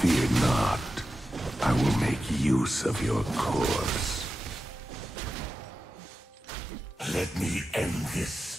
Fear not. I will make use of your corpse. Let me end this.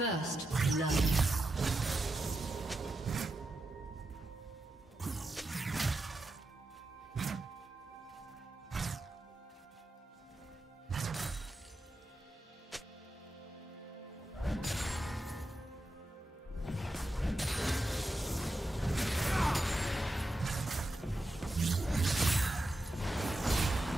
First blood.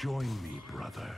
Join me, brother.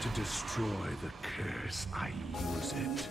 To destroy the curse, I use it.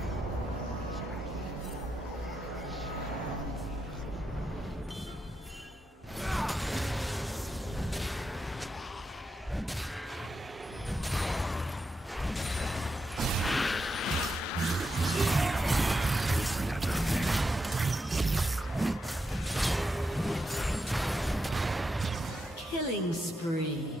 Killing spree.